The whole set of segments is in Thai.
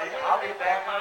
สีขาวสีแดงครับ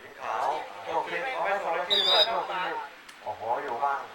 สีขาวโชคดีขอให้ส่งรายชื่อด้วยโชคดีโอ้โหอยู่บ้างโ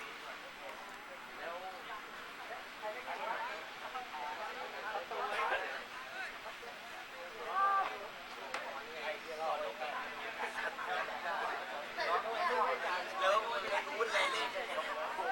อเ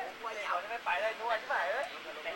คหลังมาเอ็นดีก็เก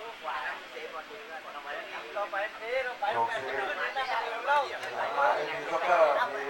อร์มี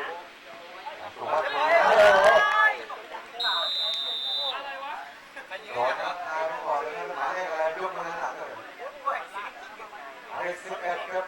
สุวัสดิ์บุญโอ้โหรอนะครับทายไปก่อนเลยนะหมายเลขอะไรยกมือหลังเลยหมายเลขสิบเอ็ดครับ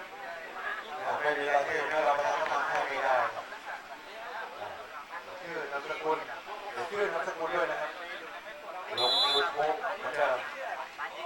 อ่าไม่มีอะไรที่เราไปทำตามให้ไม่ได้ครับชื่อนามสกุลเดี๋ยวชื่อนามสกุลด้วยนะครับลงยูทูบเหมือนเดิมหมายเล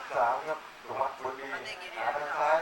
ข สามครับสุวัสดิ์บุญมีหาทางซ้าย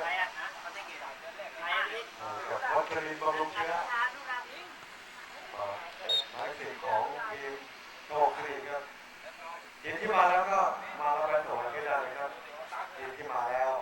กับวัชรินบำรุงเชื้อหมายสิ่งของทีมโชคดีครับทีมที่มาแล้วก็มาแล้วไปส่งกันได้เลยครับทีมที่มาแล้ว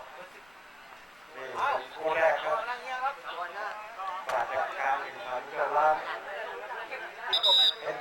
นี่คู่แรกครับปราศจากการแข่งขันกันล้า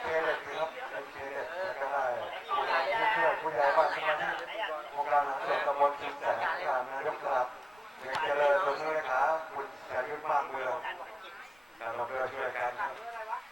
นเอ็นเคเล็กครับเอ็นเคเล็กก็ได้ผู้ใหญ่ผู้ช่วยผู้ใหญ่บ้านสมาชิกองค์การหลังส่วนตำบลชิมแสงการนายกตลาดเมืองเจริญตรงนี้นะครับคุณชายุทธมากเมืองเราเพื่อช่วยกันครับ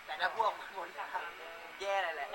แต่ถ้าพวกหมดแย่เลยแหละ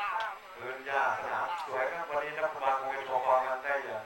พื้นหญ้าสนามสวยนะครับวันนี้นักบอลคงจะโชว์ความกันได้อย่าง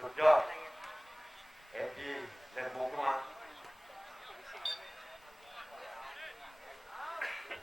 สุดยอดเอ็นดีเล่นบุกมา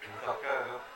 ดูซ็อกเกอร์ครับ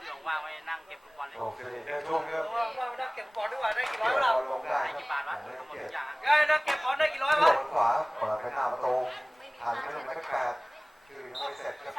เขาหลงว่าไว้นั่งเก็บฟุตบอลเลยโอ้เคเดินทุ่งครับว่าว่านั่งเก็บบอลด้วยได้กี่ร้เกี่อยยวเราบอลลงได้ได้คกี่รับบาทวะหมายเลทั้งหมดขทุเจ็ดกอย่างได้นั่งเก็บบอลได้กี่ร้อยหลวะงขวาเปิดไปหน้าประตูผ่านไม่ถึงหมายเลขแปดชื่อยังไม่เสร็จครับ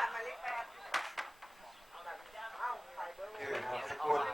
ชื่อนามสกุลห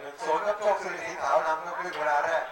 นึ่งศูนย์ครับโชคสิริสีขาวนำครับครึ่งเวลาแรก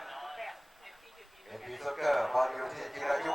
เอ็นพีซ็อกเกอร์บอลอยู่ที่จิรายุ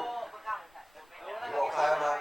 โยกซ้ายมา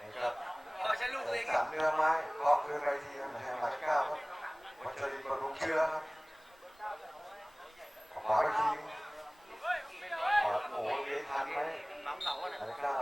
นี่ครับ เออใช้ลูก เองสามเนื้อไม้เคาะคืนไรทีนะฮะหมายเลขเก้าครับวัชรินทร์บำรุงเชื้อครับขวาไปทีขวาโอ้โหเลี้ยงทันไหมน้ำเหลาหอะมายเลขเก้า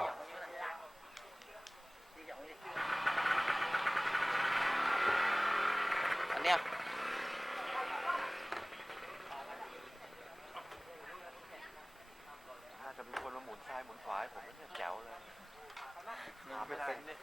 อันเนี้ยน่าจะมีคนมาหมุนซ้ายหมุนขวาให้ผมเนี่ยแจ๋วเลยหาไม่ได้เนี่ย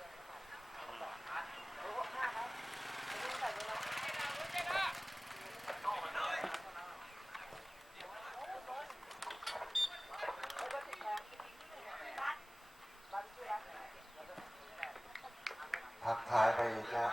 ทักทายไปอีกนะ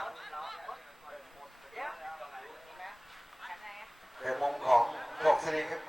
เป็นมุมของโชคสิริครับ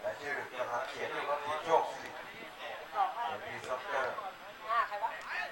และชื่อกำลังเขียนอยู่ว่าทีมโชคสิริเอ็นพีซ็อกเกอร์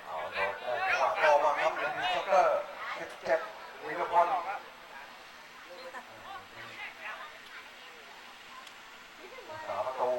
เอาโดดได้จังหวะโตมาครับเป็นซ็อกเกอร์17วิรพลสาประตู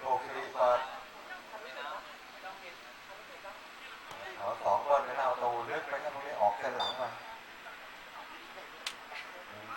โลคิริเปิดเอาสองบอลกันเอาประตูลึกไปครับตรงนี้ออกเส้นหลังมา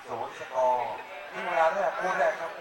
ศูนย์สกอร์ที่เวลาแรกคู่แรกครับ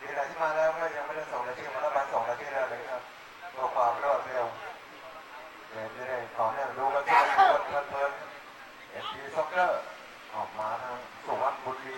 มีอะไรที่มาแล้วก็ยังไม่ได้ส่งรายชื่อมาแล้วมาส่งรายชื่อได้เลยครับเพื่อความรวดเร็วเดี๋ยวจะได้ต่อเนื่องดูกันที่มันเพลินๆเอ็นพีซ็อกเกอร์ออกมาทางสุวรรณบุรี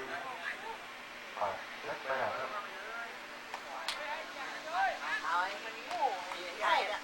ไปเล็กไปหน่อยครับเอาไอ้มันงูใหญ่เนี่ย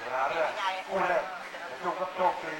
เวลาเรื่องคู่แรกจะดูกับโชคดี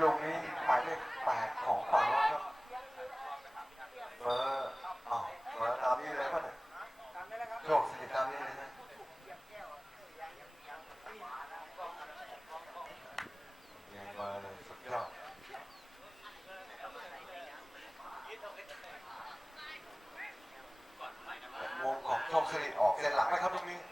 โลก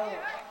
你们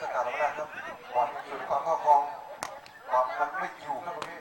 สกัดไม่ได้ครับบอลมันอยู่ในความครอบครองความมันไม่อยู่ครับตรงนี้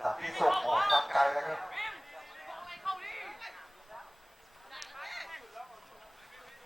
สามที่ส่งหัวทางไกลนะครับ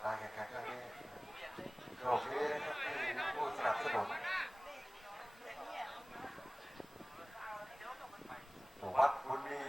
การแข่งขันครั้งนี้โลกนี้นะครับที่ผู้สนับสนุนวัดบุญมี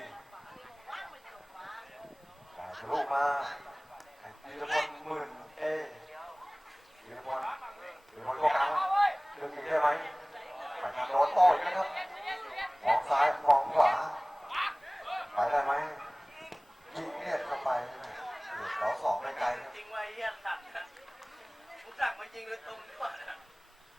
ลูกมา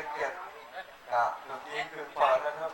ให้เกียดติะหลุดยิงคือเปิดแล้วครับ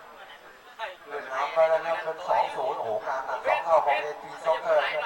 หลุดน้ำไปแล้วครับเป็นสองศูนย์โอ้โหการตัดสองเท่าของเอทีซ็อกเกอร์นะครับ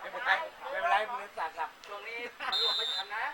ไม่เป็นไรไม่เป็นไรมือสั่นหลับช่วงนี้ตำรวจไม่ทันนะ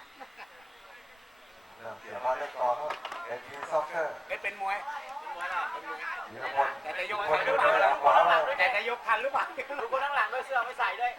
เสียบ้านเล็กต่อครับเอทีซ็อกเกอร์เอ็เป็นมวยเป็นมวยเหรอเป็นมวยแต่จะยกทันหรือเปล่าแต่จะยกทันหรือเปล่าดูคนข้างหลังด้วยเสื้อไม่ใส่ด้วย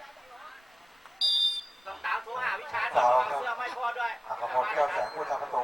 ต้องตามโทรหาวิชาสางเสื้อไม่พอด้วยอัครพลแก้วแสงผู้ทำประตู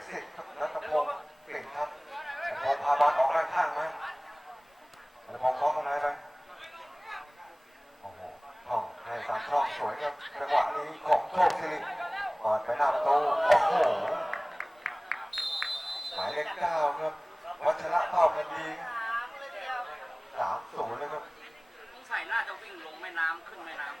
น้ำ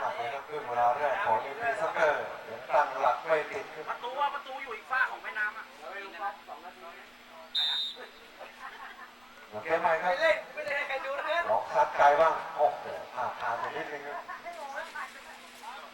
หนักเลยก็ขึ้นเวลาเรื่องของอีพีซักเร์ยังตั้งหลักไม่ติดประตูว่าประตูอยู่อีกฝ้าของแม่น้ำอะโอเคไหมครับลองคัดไกลบ้างโอ้โหาทาไปนิดนึงครับ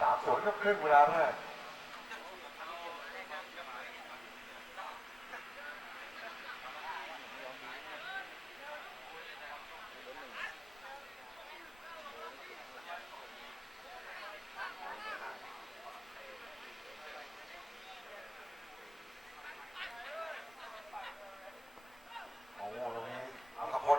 สามนก็ครึ่งเวลาแรก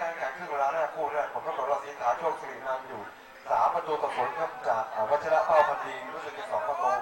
การแข่งขึ้นเวลาแรกคู่แรกผมก็บอกว่าสีขาโชคสิรินันอยู่สามประตูต่อศูนย์ครับจากวัชระเป้าพันดีรู้สึกจะสองประตู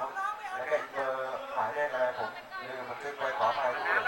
แล้วก็อีกเบอร์หายเลขอะไรผมลืมมันขึ้นไปขอไภัยด้วย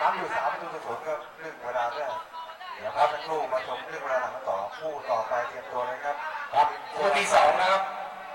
น้ำอยู่สามประตูต่อศูนย์ก็หนึ่นเวลาแรกเดี๋ยวครับเป็นลู่มาชมเรื่องเวลาหลังต่อคู่ต่อไปเตรียมตัวเลยครับครับคู่ที่สองนะครับ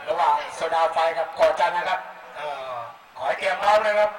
ระหว่างโซดาไฟครับกอจันนะครับเอ่อขอให้เตรียมพร้อมนะครับ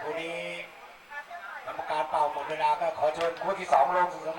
คู่นี้กรรมการเป่าหมดเวลาก็ขอเชิญคู่ที่สองลงสู่สนาม